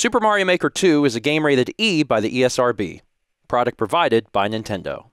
Super Mario Maker 2 is a game rated E by the ESRB. Product provided by Nintendo.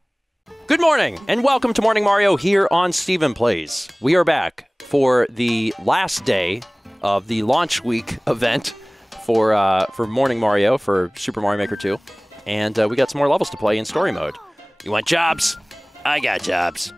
Good morning, and welcome to Morning Mario here on Stephen Plays. We are back for the last day of the launch week event for uh, for Morning Mario for Super Mario Maker 2, and uh, we got some more levels to play in story mode. You want jobs? I got jobs.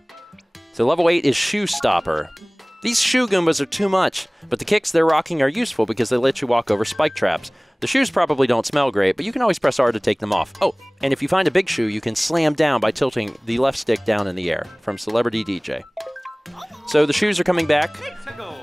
So level 8 is Shoe Stopper. These shoe Goombas are too much, but the kicks they're rocking are useful because they let you walk over spike traps. The shoes probably don't smell great, but you can always press R to take them off. Oh, and if you find a big shoe, you can slam down by tilting the left stick down in the air from Celebrity DJ. So the shoes are coming back,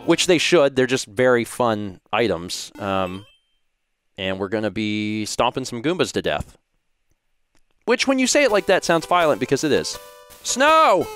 which they should. They're just very fun items. Um, and we're going to be stomping some Goombas to death. Which, when you say it like that, sounds violent because it is. Snow!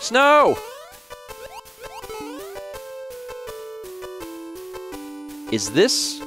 Snow! Is this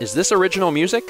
is this original music?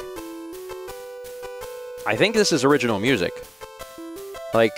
I think this is original music. Like,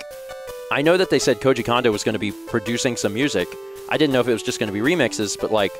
I know that they said Koji Kondo was going to be producing some music. I didn't know if it was just going to be remixes, but like,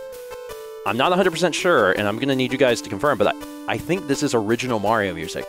I'm not 100% sure, and I'm going to need you guys to confirm, but I, I think this is original Mario music.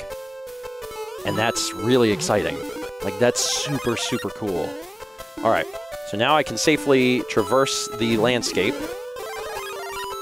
And that's really exciting. Like, that's super, super cool. All right, so now I can safely traverse the landscape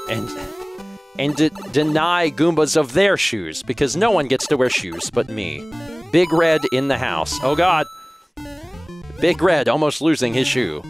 and and de deny Goombas of their shoes, because no one gets to wear shoes but me. Big Red in the house. Oh god. Big Red almost losing his shoe.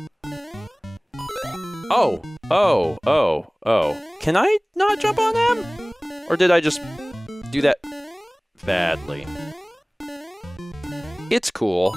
Oh, oh, oh, oh. Can I not jump on them? Or did I just do that badly? It's cool.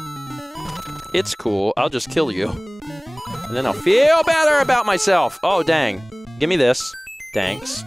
It's cool. I'll just kill you. And then I'll feel better about myself. Oh, dang. Give me this. Thanks.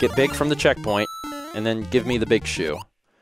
Get big from the checkpoint, and then give me the big shoe.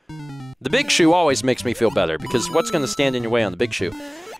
The big shoe always makes me feel better, because what's going to stand in your way on the big shoe?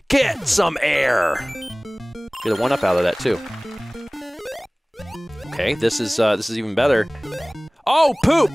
Get some air! Get a one-up out of that, too. Okay, this is, uh, this is even better. Oh, poop!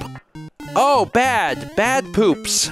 Oh, bad! Bad poops!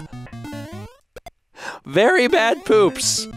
Very bad poops!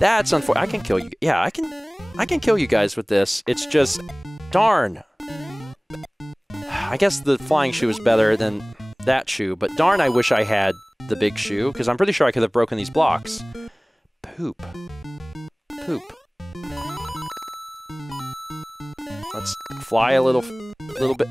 That's unfortunate. I can kill you. Yeah, I can, I can kill you guys with this. It's just, darn. I guess the flying shoe is better than that shoe, but darn, I wish I had the big shoe, because I'm pretty sure I could have broken these blocks. Poop. Poop. Let's fly a little, little bit.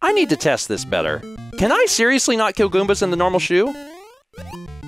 I need to test this better. Can I seriously not kill Goombas in the normal shoe?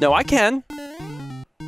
No, I can.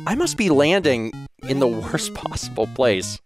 I must be landing in the worst possible place.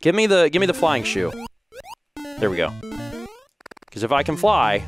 Give me the give me the flying shoe. There we go. Because if I can fly,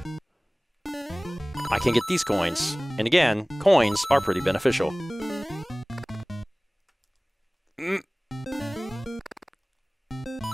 I can get these coins. And again, coins are pretty beneficial. Mm.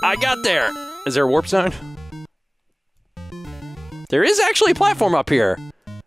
I got there! Is there a warp zone? There is actually a platform up here.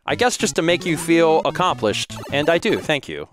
I guess just to make you feel accomplished. And I do, thank you.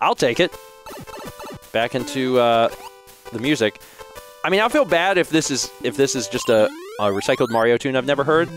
I'll take it. Back into uh, the music. I mean, I feel bad if this is if this is just a, a recycled Mario tune I've never heard.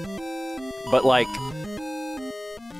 But like,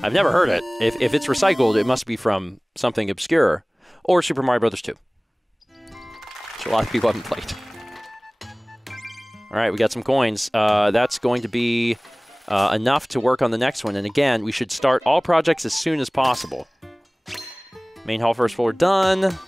I've never heard it. If if it's recycled, it must be from something obscure, or Super Mario Brothers 2, which a lot of people haven't played. All right, we got some coins. Uh, that's going to be uh, enough to work on the next one. And again, we should start all projects as soon as possible. Main hall first floor done.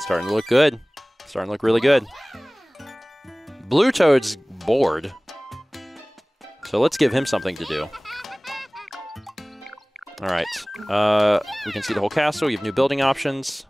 Starting to look good. Starting to look really good. Blue Toad's bored. So let's give him something to do. All right. Uh, we can see the whole castle. You have new building options.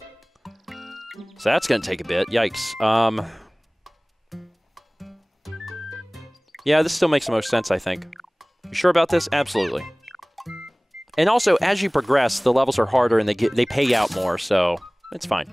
So that's going to take a bit. Yikes. Um, yeah, this still makes the most sense, I think. You sure about this? Absolutely. And also, as you progress, the levels are harder and they get they pay out more, so it's fine.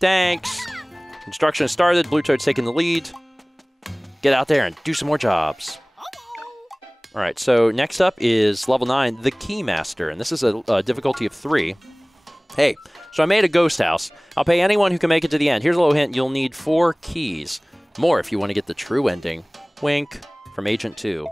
Thanks. Construction has started. Blue Toad's taking the lead. Get out there and do some more jobs. All right, so next up is level 9, the Keymaster, and this is a, a, difficulty of 3. Hey, so I made a ghost house. I'll pay anyone who can make it to the end. Here's a little hint. You'll need four keys. More if you want to get the true ending. Wink from Agent 2.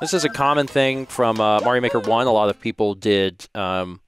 This is a common thing from uh, Mario Maker 1. A lot of people did um,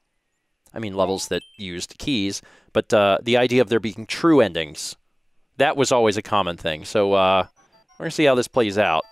I mean levels that used keys, but uh, the idea of there being true endings, that was always a common thing. So uh, we're gonna see how this plays out.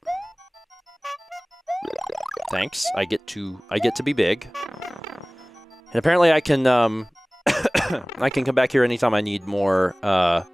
Thanks. I get to I get to be big, and apparently I can um, I can come back here anytime I need more uh,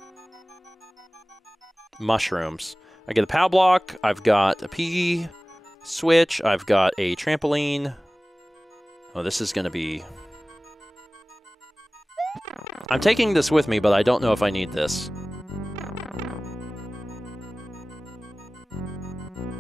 mushrooms. I get a POW block. I've got a P switch. I've got a trampoline. Oh, this is going to be... I'm taking this with me, but I don't know if I need this.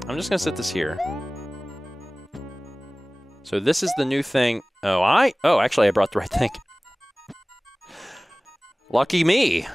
I'm just going to set this here. So this is the new thing. Oh, I... Oh, actually, I brought the right thing. Lucky me.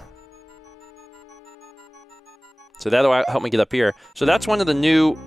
So that'll help me get up here. So that's one of the new...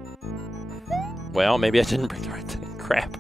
Well, maybe I didn't bring the right thing. Crap.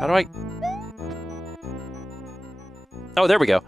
How do I... Oh, there we go.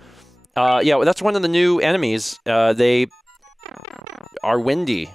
Uh, yeah, that's one of the new enemies. Uh, they are windy.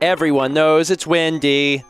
Everyone knows it's windy.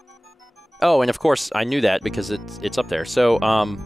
Oh, and of course I knew that because it's it's up there. So, um,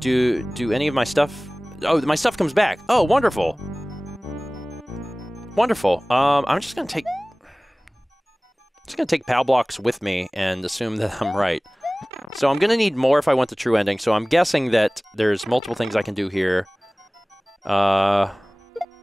do do any of my stuff? Oh, my stuff comes back. Oh, wonderful. Wonderful. Um, I'm just gonna take just gonna take POW blocks with me and assume that I'm right. So I'm gonna need more if I want the true ending. So I'm guessing that there's multiple things I can do here. Uh,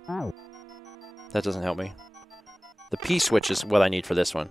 that doesn't help me. The P switch is what I need for this one.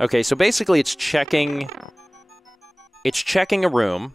Okay, so basically it's checking it's checking a room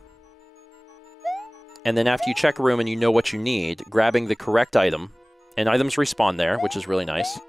and then after you check a room and you know what you need, grabbing the correct item, and items respawn there, which is really nice,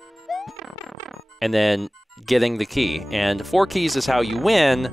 and then getting the key. And four keys is how you win,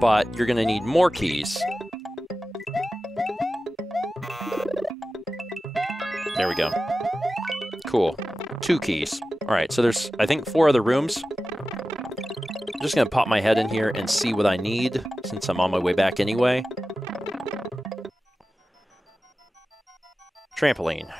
but you're to need more keys. There we go. Cool. Two keys. All right, so there's, I think, four other rooms. I'm just to pop my head in here and see what I need, since I'm on my way back anyway. Trampoline.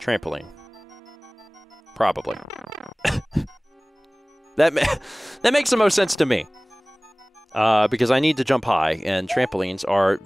Trampoline. Probably. that ma that makes the most sense to me. Uh, because I need to jump high, and trampolines are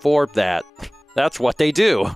for that. That's what they do.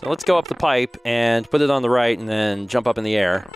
So let's go up the pipe and put it on the right and then jump up in the air.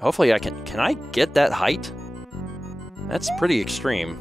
Hopefully I can... Can I get that height? That's pretty extreme.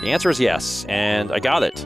The answer is yes, and I got it.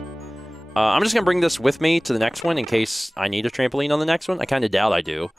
Uh, I'm just going to bring this with me to the next one in case I need a trampoline on the next one. I kind of doubt I do,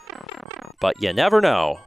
but you never know.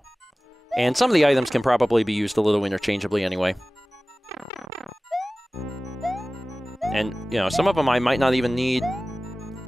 And some of the items can probably be used a little interchangeably anyway. And, you know, some of them I might not even need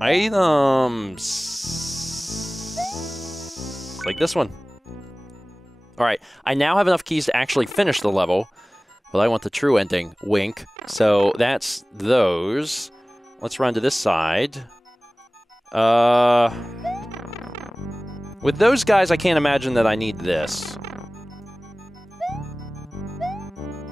items. Like this one. Alright, I now have enough keys to actually finish the level. Well, I want the true ending. Wink. So that's those. Let's run to this side. Uh, with those guys, I can't imagine that I need this.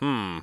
Hmm.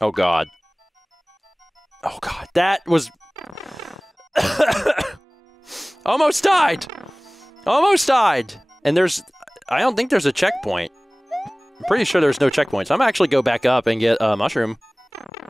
Oh, God. Oh, God. That was... Almost died! Almost died! And there's... I don't think there's a checkpoint. I'm pretty sure there's no checkpoints. I'm actually go back up and get a mushroom.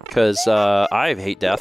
Because uh, I hate death.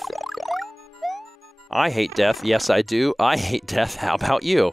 I hate death. Yes, I do. I hate death. How about you?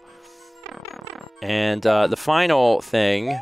And uh, the final thing...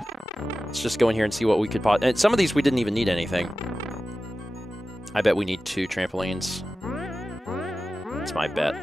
Let's just go in here and see what we could... Pot and some of these we didn't even need anything. I bet we need two trampolines. That's my bet.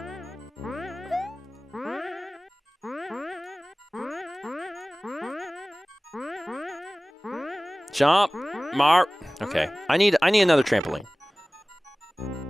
Jump, Mark. Okay, I need I need another trampoline.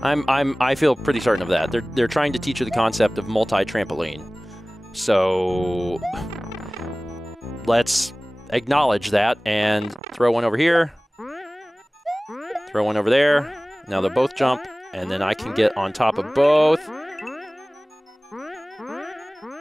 I'm I'm I feel pretty certain of that. They're they're trying to teach you the concept of multi-trampoline. So let's acknowledge that and throw one over here. Throw one over there. Now they'll both jump, and then I can get on top of both.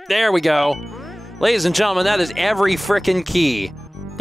There we go. Ladies and gentlemen, that is every frickin' key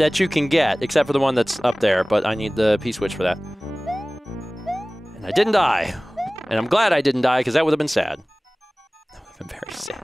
that you can get, except for the one that's up there, but I need the P-switch for that. And I didn't die. And I'm glad I didn't die, because that would have been sad. That would have been very sad.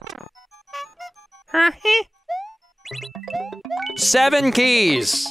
Seven keys.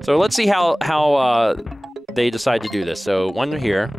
So let's see how how uh, they decide to do this. So one here.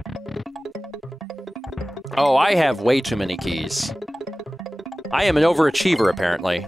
Oh, I have way too many keys. I am an overachiever, apparently.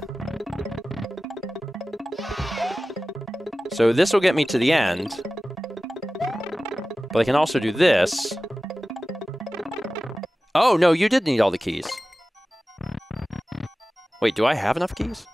So this will get me to the end. But I can also do this. Oh, no, you did need all the keys. Wait, do I have enough keys?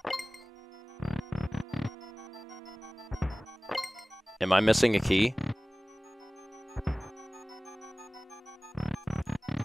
Am I missing a key?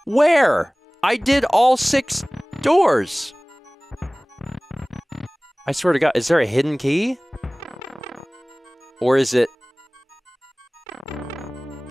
Where? I did all six doors. I swear to God, is there a hidden key? Or is it...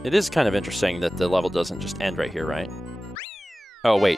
It is kind of interesting that the level doesn't just end right here, right? Oh, wait.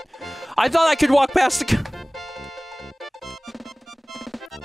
I thought I could walk past the...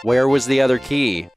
Where was the other key?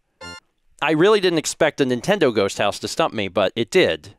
I really didn't expect a Nintendo Ghost House to stump me, but it did.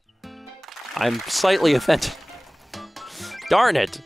I'm slightly offended. Darn it.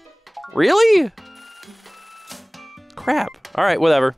Really? Crap. All right, whatever.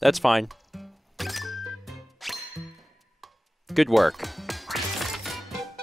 That's fine. Good work.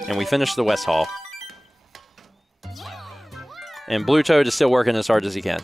And we finished the West Hall. And Blue Toad is still working as hard as he can.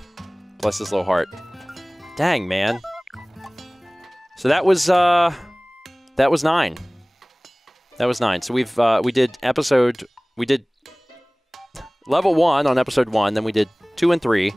Bless his little heart. Dang, man. So that was uh that was nine. That was nine. So we've uh, we did episode we did level one on episode one, then we did two and three,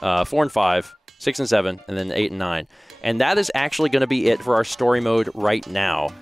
uh, four and five, six and seven, and then eight and nine. And that is actually going to be it for our story mode right now.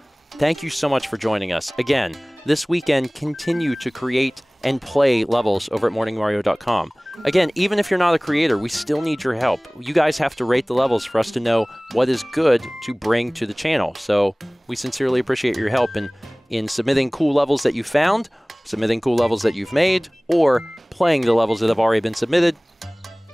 Thank you so much for joining us. Again, this weekend, continue to create and play levels over at morningmario.com. Again, even if you're not a creator, we still need your help. You guys have to rate the levels for us to know what is good to bring to the channel. So we sincerely appreciate your help in, in submitting cool levels that you found, submitting cool levels that you've made, or playing the levels that have already been submitted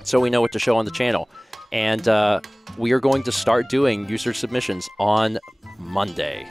so we know what to show on the channel. And uh, we are going to start doing user submissions on Monday.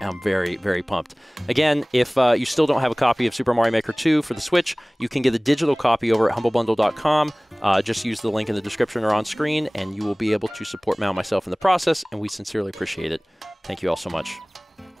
I'm very, very pumped. Again, if uh, you still don't have a copy of Super Mario Maker 2 for the Switch, you can get a digital copy over at humblebundle.com. Uh, just use the link in the description or on screen, and you will be able to support Mal and myself in the process, and we sincerely appreciate it. Thank you all so much.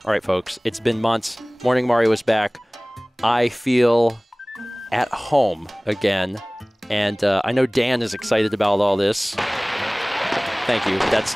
All right, folks, it's been months. Morning Mario is back. I feel at home again, and uh, I know Dan is excited about all this. Thank you. That's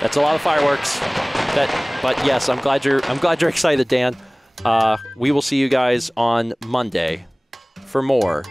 that's a lot of fireworks. That, but yes, I'm glad you're I'm glad you're excited, Dan. Uh, we will see you guys on Monday for more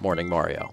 Morning Mario.